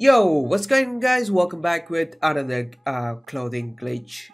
Yo, what's going on guys? Welcome back with another uh, clothing glitch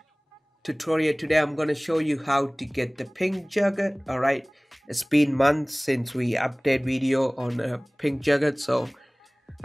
tutorial. Today I'm going to show you how to get the pink jacket. Alright, it's been months since we update video on a pink jacket. So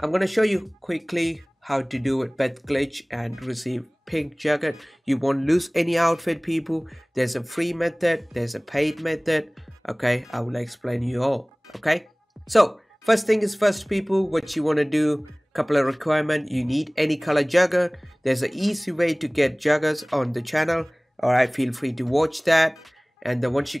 I'm going to show you quickly how to do it with glitch and receive pink jacket. You won't lose any outfit people. There's a free method, there's a paid method. Okay, I will explain you all. Okay, so first thing is first people, what you want to do couple of requirement you need any color jogger. There's an easy way to get joggers on the channel. All right feel free to watch that. And then once you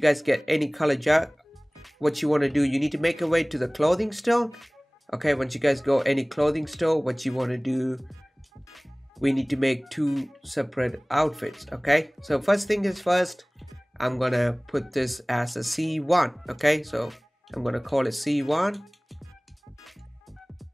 guys get any color jug what you want to do you need to make a way to the clothing store. Okay once you guys go any clothing store what you want to do we need to make two separate outfits okay? So first thing is first i'm gonna put this as a c1 okay? So i'm gonna call it c1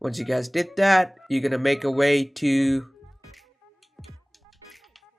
once you guys did that you're gonna make a way to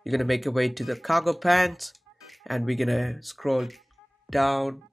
you're gonna make a way to the cargo pants and we're gonna scroll down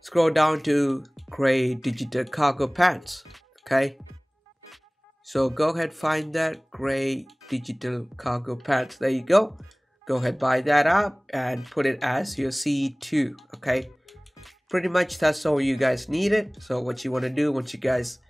scroll down to gray digital cargo pants okay? So go ahead find that gray digital cargo pants. There you go. Go ahead buy that up and put it as your c2 okay? Pretty much that's all you guys needed. So what you want to do once you guys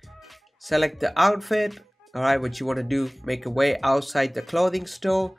select the outfit. All right what you want to do make a way outside the clothing store.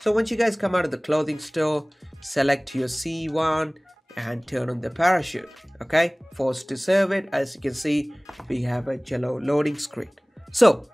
So once you guys come out of the clothing store select your c1 and turn on the parachute okay? Force to serve it. As you can see we have a jello loading screen. So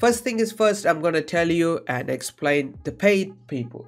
first thing is first i'm going to tell you and explain the paid people.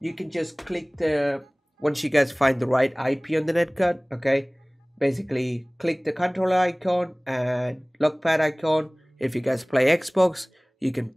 You can just click the once you guys find the right ip on the netcut okay basically click the controller icon and lockpad icon. If you guys play xbox you can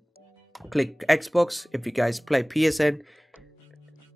click xbox. If you guys play psn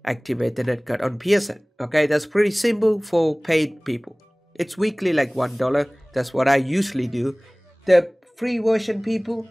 activate the netcut on psn okay that's pretty simple for paid people. It's weekly like one dollar. That's what i usually do. The free version people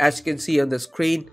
as you can see on the screen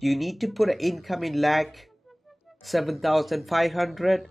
you need to put an incoming lag 7500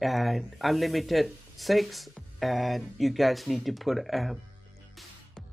and unlimited 6 and you guys need to put um,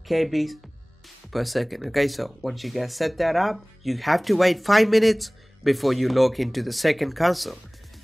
KB per second okay? So once you guys set that up you have to wait 5 minutes before you log into the second console.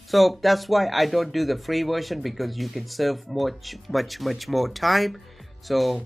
So that's why I don't do the free version because you can serve much much much more time. So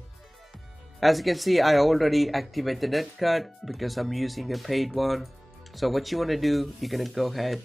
as you can see I already activate the netcut because I'm using a paid one. So what you want to do you're gonna go ahead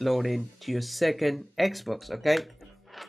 load into your second Xbox okay?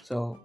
So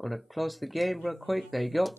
I'm gonna close the game real quick. There you go.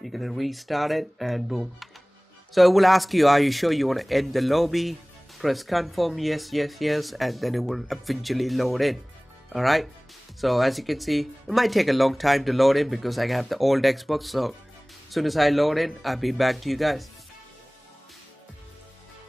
You're gonna restart it and boom. So it will ask you are you sure you want to end the lobby? Press confirm yes yes yes and then it will eventually load in. All right so as you can see it might take a long time to load in because I have the old Xbox so as soon as I load in I'll be back to you guys.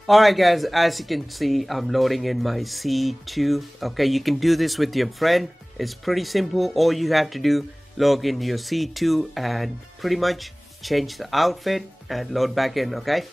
Alright guys, as you can see, I'm loading in my C2. Okay, you can do this with your friend. It's pretty simple. All you have to do log in your C2 and pretty much change the outfit and load back in okay?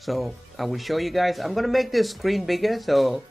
So I will show you guys. I'm gonna make this screen bigger so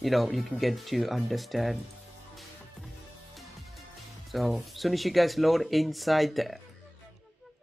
you know you can get to understand. So as soon as you guys load inside the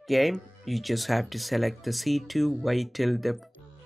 game you just have to select the C2 wait till the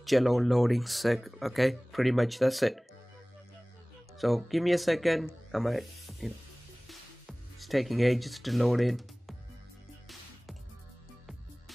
jello loading circle okay? Pretty much that's it. So give me a second. I might you know taking ages to load in.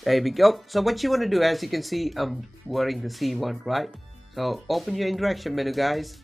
There we go. So what you want to do, as you can see, I'm wearing the C1, right? So open your interaction menu, guys.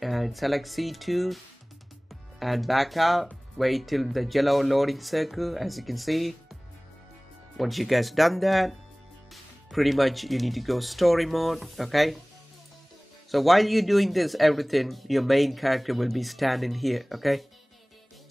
And select C2 and back out. Wait till the yellow loading circle, as you can see. Once you guys done that, pretty much you need to go story mode, okay? So while you're doing this everything, your main character will be standing here, okay?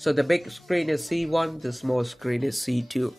So the big screen is C1, the small screen is C2.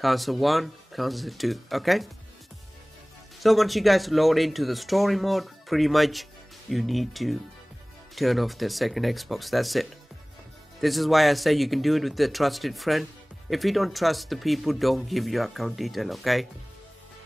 Console 1, console 2, okay? So once you guys load into the story mode, pretty much you need to turn off the second Xbox, that's it. This is why I say you can do it with a trusted friend. If you don't trust the people, don't give your account detail, okay?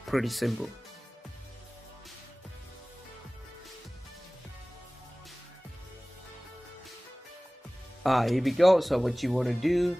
Pretty simple. ah here we go. So what you want to do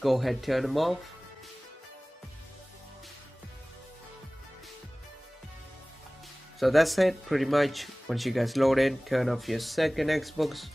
go ahead turn them off. So that's it pretty much. Once you guys load in turn off your second xbox.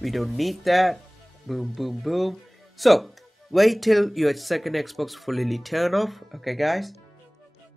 We don't need that. Boom boom boom. So wait till your second xbox fully turn off. Okay guys.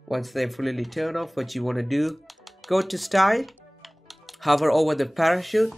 Once they fully turn off what you want to do go to style hover over the parachute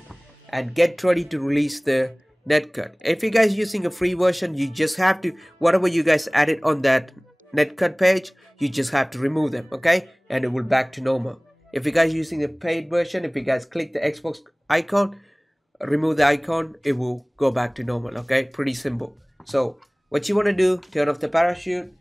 and get ready to release the netcut if you guys using a free version you just have to whatever you guys added on that netcut page you just have to remove them okay? And it will back to normal. If you guys using the paid version if you guys click the xbox icon remove the icon it will go back to normal okay? Pretty simple. So what you want to do turn off the parachute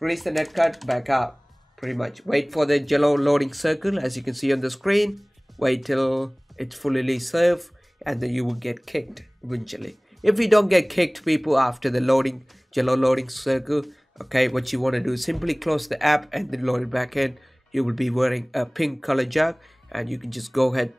release the netcut back up. Pretty much. Wait for the yellow loading circle as you can see on the screen wait till it's fully served and then you will get kicked eventually. If you don't get kicked people after the loading yellow loading circle okay what you want to do is simply close the app and then load it back in. You will be wearing a pink color jug and you can just go ahead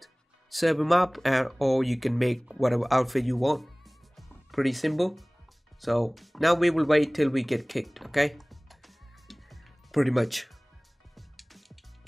serve them up and or you can make whatever outfit you want. Pretty simple. So now we will wait till we get kicked okay? Pretty much.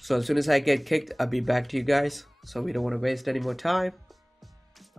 So as soon as I get kicked I'll be back to you guys so we don't want to waste any more time.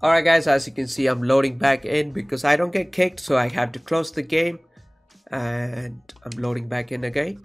Alright guys as you can see I'm loading back in because I don't get kicked so I have to close the game. And I'm loading back in again.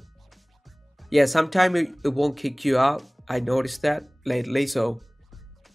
Yeah sometimes it, won't kick you out. I noticed that lately so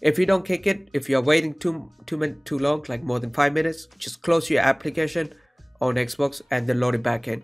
if you don't kick it if you're waiting too too minutes too long like more than five minutes just close your application on Xbox and then load it back in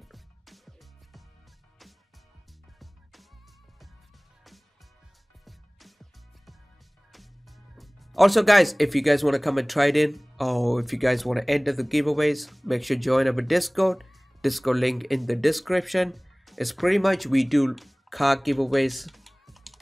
Also guys, if you guys want to come and try it in or if you guys want to enter the giveaways, make sure join our Discord. Discord link in the description. It's pretty much we do car giveaways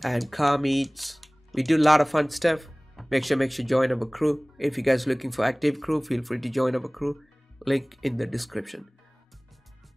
and car meets. We do a lot of fun stuff. Make sure make sure join our crew. If you guys looking for active crew, feel free to join our crew. Link in the description.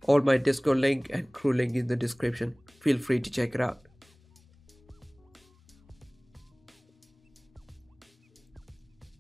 All my Discord link and crew link in the description. Feel free to check it out.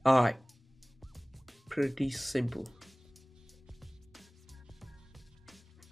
Alright. Pretty simple.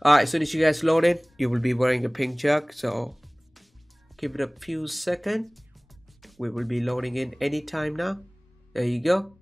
Alright, as soon as you guys load in, you will be wearing a pink jug. So give it a few seconds. We will be loading in anytime now. There you go.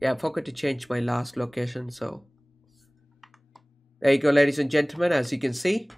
Yeah, I forgot to change my last location. So there you go, ladies and gentlemen. As you can see,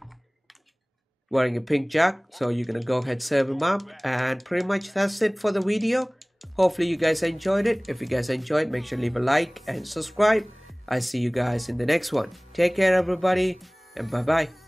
wearing a pink jack so you're gonna go ahead serve him up. And pretty much that's it for the video. Hopefully you guys enjoyed it. If you guys enjoyed make sure leave a like and subscribe. I see you guys in the next one. Take care everybody and bye bye